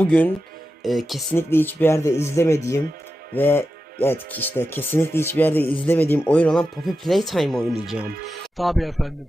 Bugün e, kesinlikle hiçbir yerde izlemediğim ve evet işte kesinlikle hiçbir yerde izlemediğim oyun olan Poppy Playtime oynayacağım. Tabii efendim.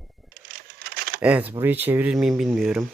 Evet burayı çevirir miyim bilmiyorum.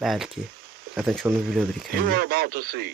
Belki. Zaten çoğunuz biliyordur You hikayeyi. are about to see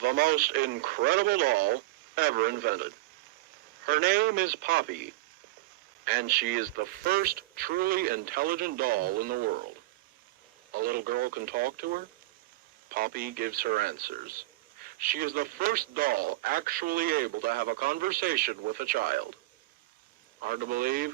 the most incredible doll ever invented. Her name is Poppy, and she is the first truly intelligent doll in the world. A little girl can talk to her. Poppy gives her answers. She is the first doll actually able to have a conversation with a child. Hard to believe?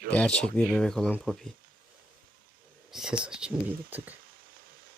Just Gerçek watch. bir bebek olan Poppy. Ses açayım bir tık.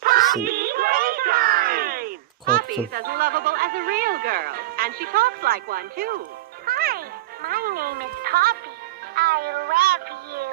Poppy Playtime! Korktum. Poppy's as lovable as a real girl, and she talks like one too. Hi, my name is Poppy. I love you.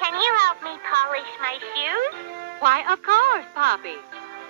Can you help me polish my shoes? Why, of course, Poppy.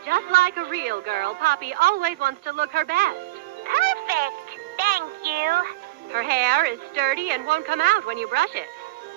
Just like a real girl, Poppy always wants to look her best. Perfect. Thank you. Her hair is sturdy and won't come out when you brush it,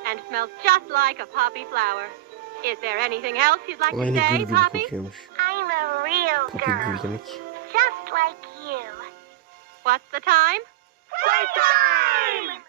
and smells just like a poppy flower. Is there anything else you'd like to say, Poppy? kokuyormuş. I'm a real Poppy girl, gül demek. just like you. What's the time? Playtime!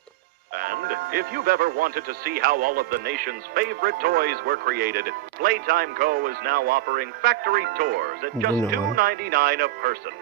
And if you've ever wanted to see how all of the nation's favorite toys were created, Playtime Co. is now offering factory tours at just lan? $2.99 a person.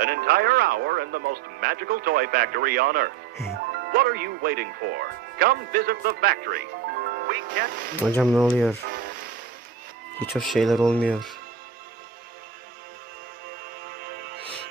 An entire hour in the most magical toy factory on Earth. what are you waiting for? Come visit the factory. We can't Hocam ne oluyor? Hiç hoş şeyler olmuyor.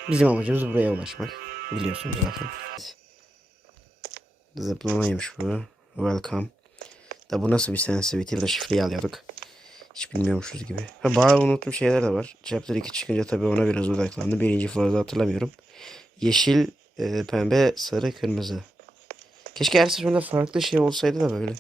Bizim amacımız buraya ulaşmak. Biliyorsunuz zaten. Zıplamaymış bu. Welcome. Da bu nasıl bir sensitivity? Burada şifreyi alıyorduk. Hiç bilmiyormuşuz gibi. Ha bayağı unuttum şeyler de var. Chapter 2 çıkınca tabii ona biraz odaklandım. Birinci fazla hatırlamıyorum. Yeşil, e, pembe, sarı, kırmızı. Keşke her seferinde farklı şey olsaydı da böyle.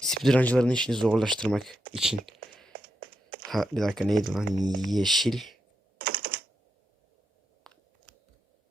Speedruncıların işini zorlaştırmak için. Ha bir dakika neydi lan? Yeşil.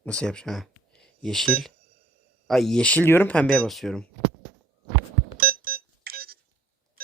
Nasıl yapacağım? Ha. Yeşil. Ay yeşil diyorum pembeye basıyorum.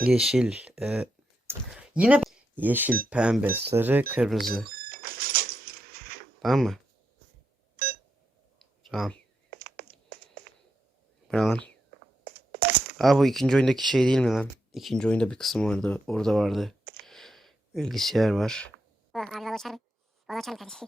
Yeşil. e, yine yeşil, pembe, sarı, kırmızı. Tamam mı? Tamam. Bu ne lan? Aa bu ikinci oyundaki şey değil mi lan? İkinci oyunda bir kısım vardı. Orada vardı. Bilgisayar var. Abi valla uçar mı kardeşim?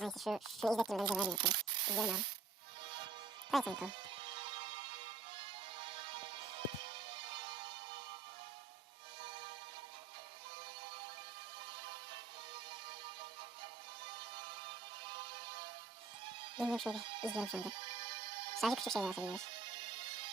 Neyse şu, şu izlettirmeden izin vermiyor. İzleyelim. Playtime Co. Bilmiyorum şöyle izliyorum anda. Sadece küçük şeyler atabiliyoruz.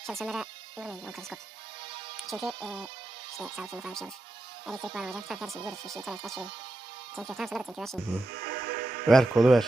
Çalışanlara vurmayın o kaskop. Çünkü eee işte sağlık sorunu falan bir şey olur. Elektrik var hocam? Tamam kardeşim görürüz. Şu internet kaç şöyle. Thank you. Tamam sana da şimdi. Ver kolu ver.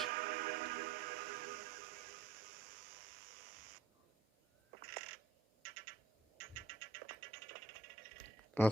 Al.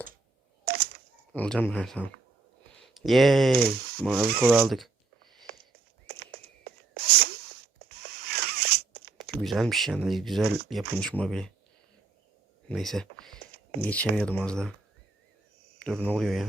Alacağım mı? Tamam. Yay! Mavi kolu aldık. Güzelmiş yani. Güzel yapılmış mobil. Neyse. Geçemiyordum az daha. Dur ne oluyor ya?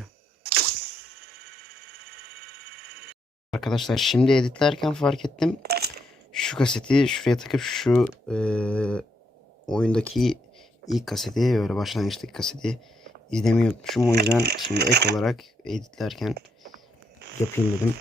Arkadaşlar şimdi editlerken fark ettim. Şu kaseti şuraya takıp şu eee, oyundaki ilk kaseti böyle başlangıçtaki kaseti O yüzden şimdi ek olarak editlerken yapayım dedim.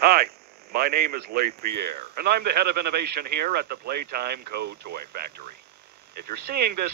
Hi, my name is Leith Pierre, and I'm the head of innovation here at the Playtime Co. Toy Factory. If you're seeing this,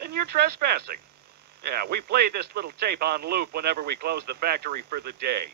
then you're trespassing. Yeah, we play this little tape on loop whenever we close the factory for the day.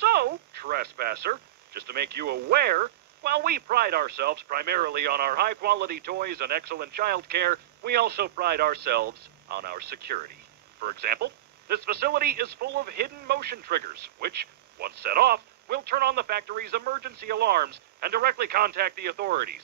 So, trespasser, just to make you aware, while we pride ourselves primarily on our high quality toys and excellent child care, we also pride ourselves on our security. For example, this facility is full of hidden motion triggers, which, once set off, will turn on the factory's emergency alarms and directly contact the authorities.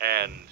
And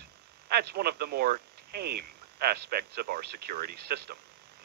that's one of the more tame aspects of our security system.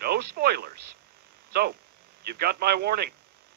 No spoilers. So, you've got my warning.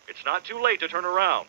It's not too late to turn around.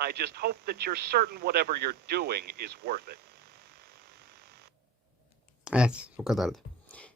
I just hope that you're certain whatever you're doing is worth it. Evet bu kadardı.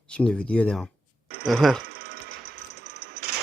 Şimdi videoya devam. Aha.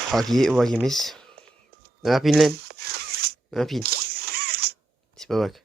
Hagi vagimiz. Ne yapayım lan? Ne yapayım? Tipe bak.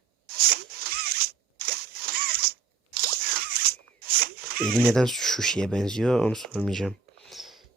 Eli neden şu şeye benziyor onu sormayacağım.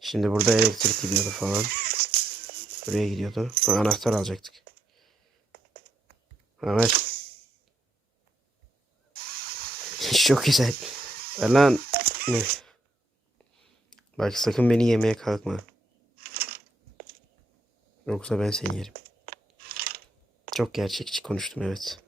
Şimdi burada elektrik gidiyordu falan. Buraya gidiyordu. Ha, anahtar alacaktık. Ha, ver. Çok güzel. Ver lan. Ne? Bak sakın beni yemeye kalkma. Yoksa ben seni yerim. Çok gerçekçi konuştum evet.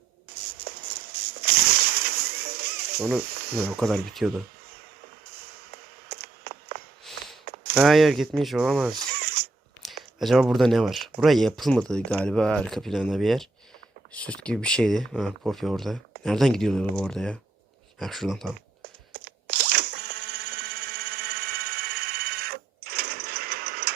Onu ne, o kadar bitiyordu. Hayır gitmiş olamaz. Acaba burada ne var? Buraya yapılmadı galiba arka planda bir yer. Süt gibi bir şeydi. Ha Poppy orada. Nereden gidiyordu bu orada ya? Ha şuradan tamam.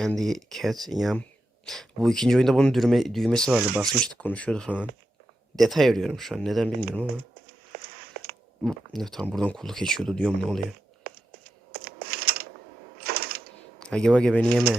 Kendi cat yam. Bu ikinci oyunda bunun düğme, düğmesi vardı. Basmıştık konuşuyordu falan. Detay arıyorum şu an. Neden bilmiyorum ama. Ne tam buradan kulluk geçiyordu diyorum ne oluyor. Hage vage beni yeme.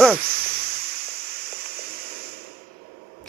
Ah!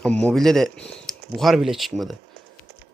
Ama mobilde de buhar bile çıkmadı.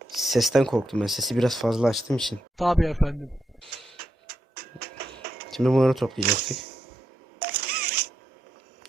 Sesten korktum ben. Sesi biraz fazla açtığım için. Tabii efendim. Şimdi bunları toplayacaktık.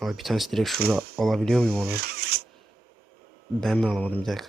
Ay bir tanesi direkt şurada alabiliyor muyum onu? Ben mi alamadım bir dakika.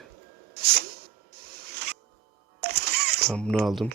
Tamam bunu aldım.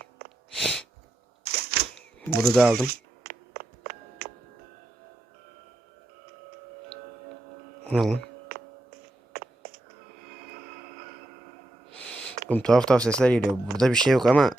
Bunu da aldım. Bu ne lan? Oğlum tuhaf tuhaf sesler geliyor. Burada bir şey yok ama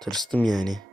tırstım yani.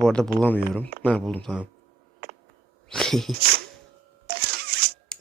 Bu arada bulamıyorum. Ha buldum tamam.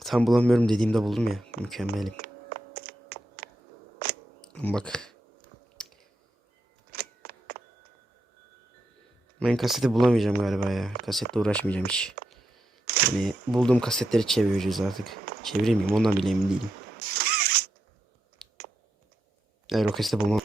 Tam bulamıyorum dediğimde buldum ya. Mükemmelim. Bak. Ben kaseti bulamayacağım galiba ya. Kasetle uğraşmayacağım hiç. Yani bulduğum kasetleri çevireceğiz artık. Çevireyim miyim ondan bile emin değilim. Eğer o kaseti bulmam.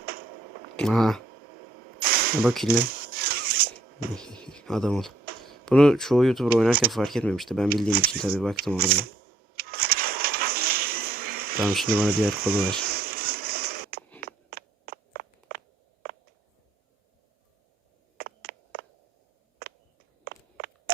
Aha. Bakayım lan. Adam ol. Bunu çoğu YouTuber oynarken fark etmemişti. Ben bildiğim için tabii baktım oraya. Tamam şimdi bana diğer kolu ver.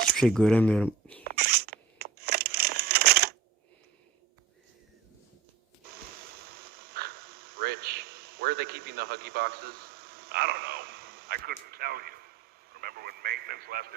Hiçbir şey göremiyorum. Rich, where are they keeping the Huggy boxes?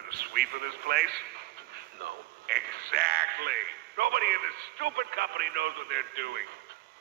Maintenance left did a sweep of this place? No. Exactly. Nobody in this stupid company knows what they're doing.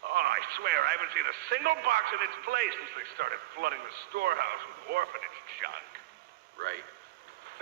Oh, I swear, I haven't seen a single box in its place since they started flooding the storehouse with orphanage junk. Right.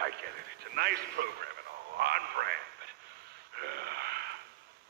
I get it. It's a nice program and all, on brand, but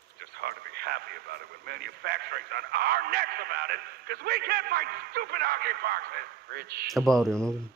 it's just hard to be happy about it when manufacturing's on our necks about it because we can't find stupid hockey boxes. Rich, About bağırıyorsun oğlum?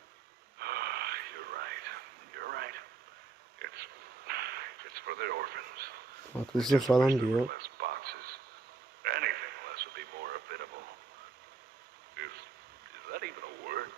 A word?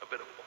Habitable.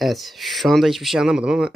Evet. Şu anda hiçbir şey anlamadım ama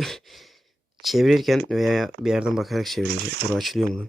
çevirirken veya bir yerden bakarak çevirince. Bura açılıyor mu lan?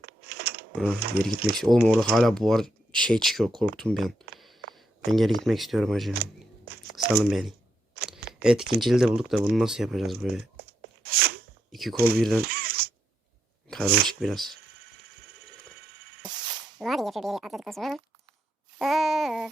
Ha, geri gitmek istiyorum. Oğlum orada hala buhar şey çıkıyor. Korktum bir an. Ben geri gitmek istiyorum hacı. Salın beni. Evet ikincili de bulduk da bunu nasıl yapacağız böyle? İki kol birden karmaşık biraz. Var yapıyor bir atladıktan sonra ama. Aa.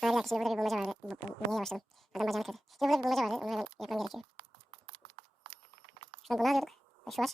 Ha bir dakika şimdi burada bir bulmaca vardı. Bu, niye başladım? Adam bacağını kırdı. Şimdi burada bir bulmaca vardı. Onu hemen yapmam gerekiyor. Şunu bunu alıyorduk. Şu var.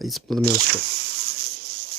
Ay, Zıpladım yanlışlıkla.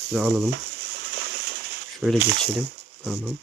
Şöyle alalım. Şöyle geçelim. Tamam.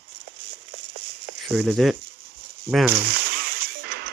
Şöyle de Bam.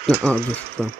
Aa dur tamam.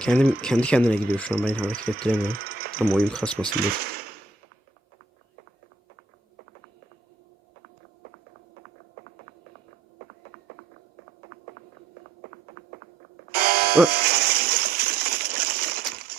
Kendim, kendi kendine gidiyor şu an ben hareket ettiremiyorum. Ama oyun kasmasın diye.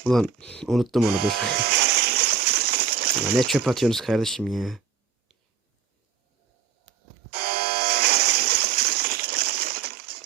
Ulan unuttum onu dur. Ne çöp atıyorsunuz kardeşim ya.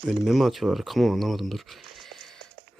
Önüme mi atıyorlar? On, anlamadım dur.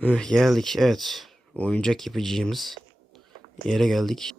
Hıh, geldik evet. Oyuncak yapıcıyımız. Yere geldik.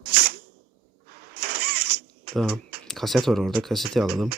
Tamam. Kaset var orada. Kaseti alalım.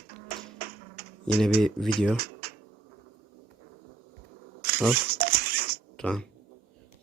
Yine bir video. Al. Tamam.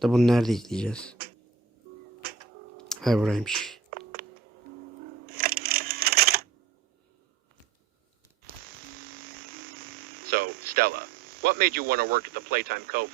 Da bunu nerede izleyeceğiz? Ha buraymış. So, Stella, what made you want to work at the Playtime Co.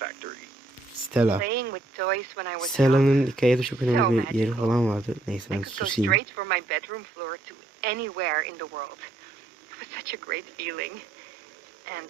Stella. Playing with toys when I was young. Stella'nın hikayede çok önemli So bir yeri falan vardı. Neyse I ben could go susayım. straight from my bedroom floor to anywhere in the world. It was such a great feeling. And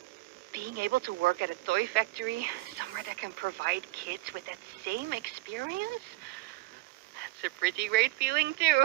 being able to work at a toy factory, somewhere that can provide kids with that same experience, that's a pretty great feeling too.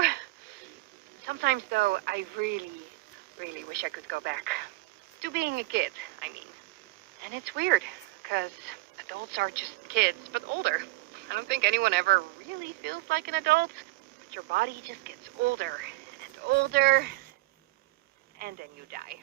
Sometimes, though, I really, really wish I could go back. To being a kid, I mean. And it's weird, because adults are just kids, but older. I don't think anyone ever really feels like an adult. But your body just gets older and older, and then you die.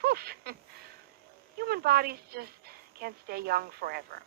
Poof. Human bodies just can't stay young forever.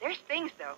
There's things, though,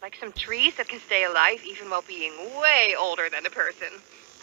like some trees that can stay alive even while being way older than a person.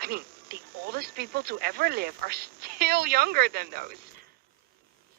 I mean, the oldest people to ever live are still younger than those.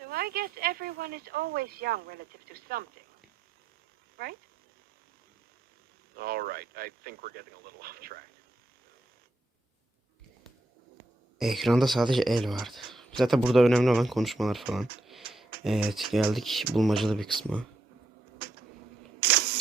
So I guess everyone is always young relative to something. Right? All right, I think we're getting a little off track. Ekranda sadece el vardı. Zaten burada önemli olan konuşmalar falan. Evet geldik bulmacalı bir kısma.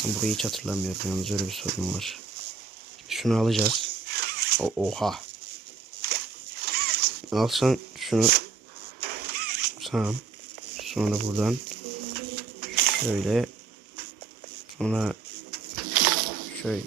Burayı hiç hatırlamıyorum yalnız öyle bir sorun var. Şunu alacağız. O oha. Alsan şunu. Tamam. Sonra buradan şöyle sonra şöyle.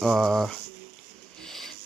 Aa.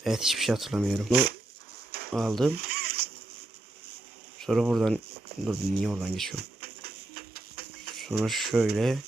Evet hiçbir şey hatırlamıyorum. Bu aldım. Sonra buradan dur niye oradan geçiyorum? Sonra şöyle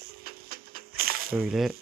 şöyle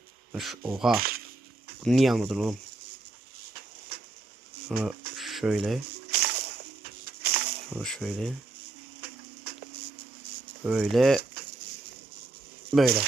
oha. Bunu niye almadın oğlum? Sonra şöyle sonra şöyle böyle böyle.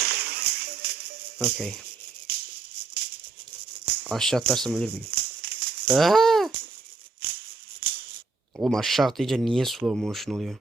Okey. Aşağı atlarsam ölür müyüm? Aa! Oğlum aşağı atlayınca niye slow motion oluyor?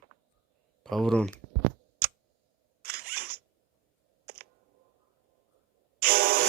Power on.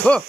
Oh!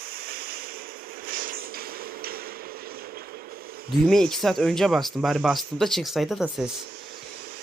Düğmeye 2 saat önce bastım. Bari bastığımda çıksaydı da ses.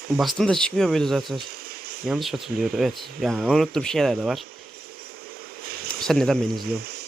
Bastım da çıkmıyor muydu zaten? Yanlış hatırlıyorum. Evet. Yani unuttuğum şeyler de var. Sen neden beni izliyorsun?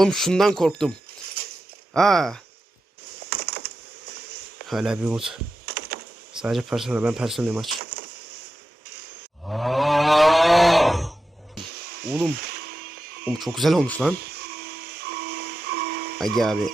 Oğlum şundan korktum. Aa. Hala bir umut. Sadece personel. Ben personelim aç. Oğlum. Oğlum çok güzel olmuş lan. Hadi abi.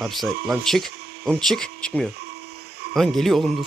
Abi say. Lan çık. Oğlum çık. Çıkmıyor. Lan geliyor oğlum dur.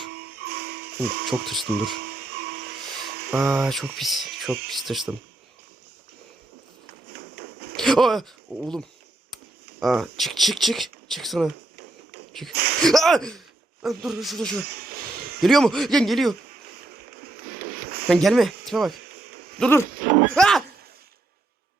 Oğlum çok tırstım dur. Aa çok pis. Çok pis tırstım. Aa, oğlum. Aa, çık çık çık. Çık sana. Çık. Aa! Lan dur şurada şurada. Geliyor mu? Lan geliyor. Lan gelme. Tipe bak. Dur dur. Aa!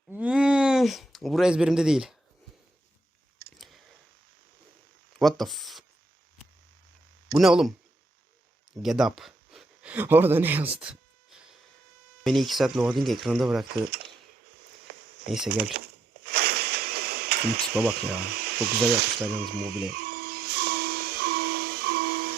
Hmm. Bura ezberimde değil. What the f... Bu ne oğlum? Get up. Orada ne yazdı? Beni iki saat loading ekranında bıraktı. Neyse gel. Şunun tipe bak ya. Çok güzel yapmışlar yalnız mobile.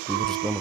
Bu zıplama.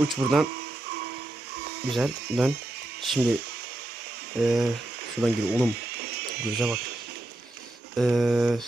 Uç buradan. Güzel. Dön. Şimdi eee şuradan gir oğlum. Göze bak. Eee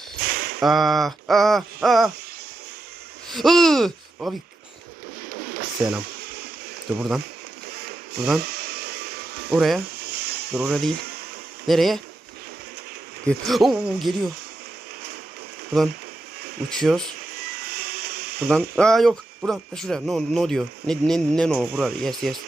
aa aa aa. Iı! Abi Selam. Dur buradan. Buradan. Oraya. Dur oraya değil. Nereye? Oo geliyor. Buradan uçuyoruz. Buradan. Aa yok. Buradan. Şuraya. No no diyor. Ne ne ne no. Burada. Yes yes.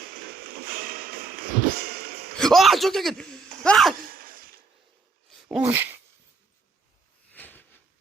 Aa çok yakın. Aa!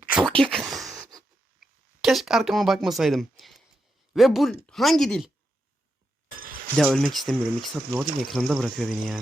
Çok yakın. Keşke arkama bakmasaydım. Ve bu hangi dil? Bir daha ölmek istemiyorum. İki saat loading ekranında bırakıyor beni ya.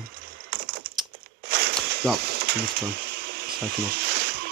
Ya lütfen. Sakin ol.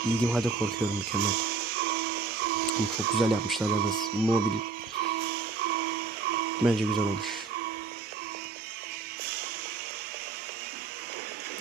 İlgim halde korkuyorum mükemmel. Bunu çok güzel yapmışlar yalnız. Mobil. Bence güzel olmuş.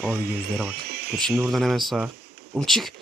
Abi gözlere bak. Dur şimdi buradan hemen sağa. Oğlum çık.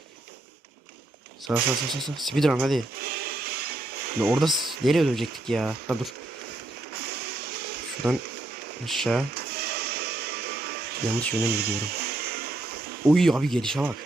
Sağ sağ sağ sağ sağ. Speedrun hadi. Ya orada nereye dövecektik ya? Ha dur. Şuradan aşağı. Yanlış yöne mi gidiyorum? Uy abi gelişe bak.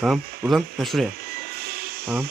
Tamam buradan ha şuraya. Tamam.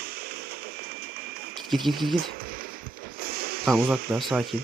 Git git git git. Tamam uzakta sakin.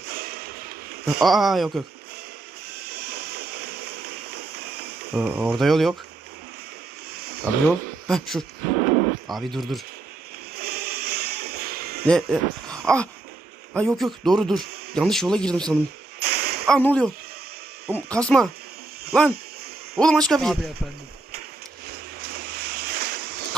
Ha, Aa yok yok. Aa, Orada yol yok. Abi yol. Heh şu. Abi dur dur. Ne? e, ah! Ah yok yok doğru dur. Yanlış yola girdim sanırım. Ah ne oluyor? Oğlum, kasma. Lan. Oğlum aç kapıyı. Abi efendim.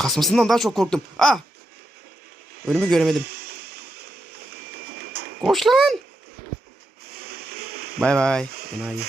Kasmasından daha çok korktum. Ah! Önümü göremedim. Koş lan. Bay bay. Enayi.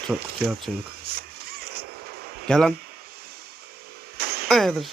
Kutu, kutuya atıyorduk. Gel lan. Hayırdır.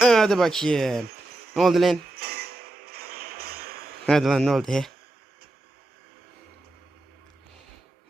Hadi bakayım. Ne oldu lan? Hadi lan ne oldu he?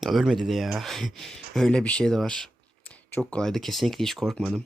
Ölmedi de ya. Öyle bir şey de var. Çok kolaydı. Kesinlikle hiç korkmadım.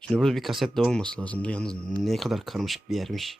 Şimdi burada bir kaset de olması lazımdı. Yalnız ne kadar karmaşık bir yermiş.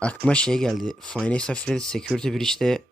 Aklıma şey geldi. Financial Freddy Security Breach'te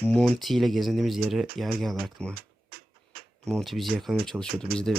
Monty ile gezindiğimiz yere yer geldi aklıma. Monty bizi yakalamaya çalışıyordu. Biz de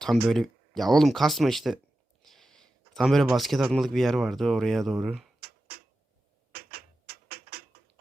tam böyle ya oğlum kasma işte. Tam böyle basket atmalık bir yer vardı oraya doğru.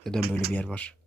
Neden böyle bir yer var?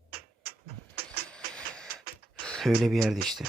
Öyle bir yerde işte.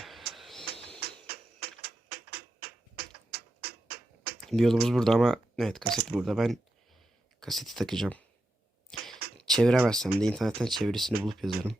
Şimdi yolumuz burada ama evet kaset burada. Ben kaseti takacağım. Çeviremezsem de internetten çevirisini bulup yazarım.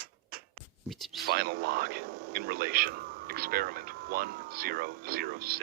Bit. Final log. In relation, experiment 1006.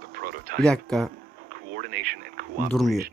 The prototype. Bir dakika. Durmuyor.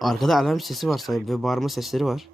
Arkada alarm sesi var ve bağırma sesleri var.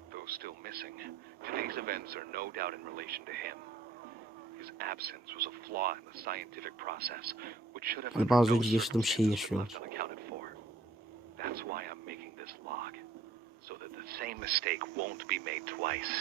His absence was a flaw in the scientific process, which should have bazı yaşadığım şeyi been yaşıyorlar. for. That's why I'm making this log, so that the same mistake won't be made twice.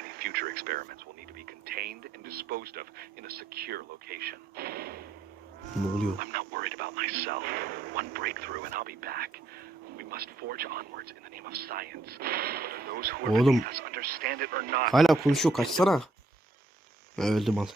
Any future experiments will need to be contained and disposed of in a secure location. Ne oluyor? I'm not worried about myself. One breakthrough and I'll be back. We must forge onwards in the name of science. Whether those who are Oğlum. beneath us understand it or not. Hala konuşuyor kaçsana. Ha, öldüm al.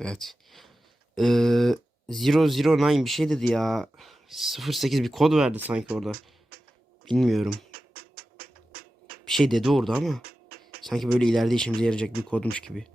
Evet. Ee, 009 bir şey dedi ya. 08 bir kod verdi sanki orada. Bilmiyorum. Bir şey dedi orada ama. Sanki böyle ileride işimize yarayacak bir kodmuş gibi.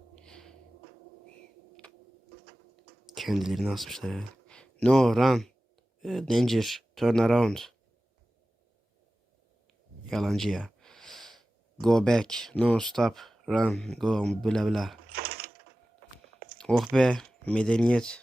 Kendilerini asmışlar ya. No run. Danger. Turn around. Yalancı ya. Go back. No stop. Run. Go. Bla bla. Oh be. Medeniyet.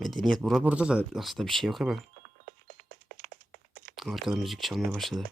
Medeniyet. Burada burada da aslında bir şey yok ama. Arkada müzik çalmaya başladı.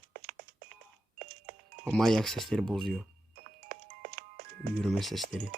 Ama ayak sesleri bozuyor. Yürüme sesleri.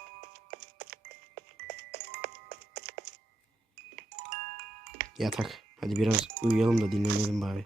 Yatak. Hadi biraz uyuyalım da dinlenelim bari.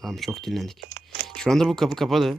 Tamam çok dinlendik. Şu anda bu kapı kapalı.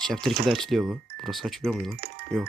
Chapter 2'de açılıyor bu. Burası açılıyor mu lan? Yok.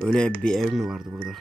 Böyle bir ev mi vardı burada?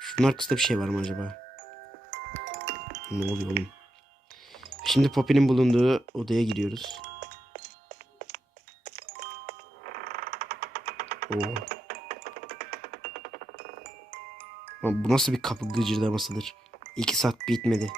Şunun arkasında bir şey var mı acaba? Ne oluyor oğlum? Şimdi Poppy'nin bulunduğu odaya gidiyoruz. Oo. Lan bu nasıl bir kapı gıcırdamasıdır? İki saat bitmedi.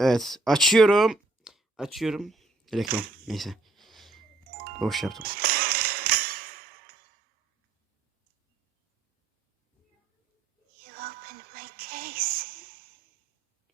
Evet. Açıyorum. Açıyorum. Reklam. Neyse. Boş yaptım.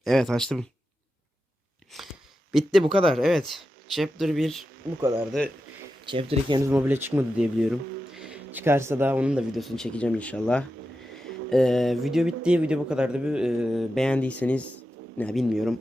Evet açtım. Bitti bu kadar. Evet. Chapter 1 bu kadardı. Chapter 2 henüz mobile çıkmadı diye biliyorum. Çıkarsa da onun da videosunu çekeceğim inşallah. Ee, video bitti. Video bu kadardı. Ee, beğendiyseniz ne bilmiyorum.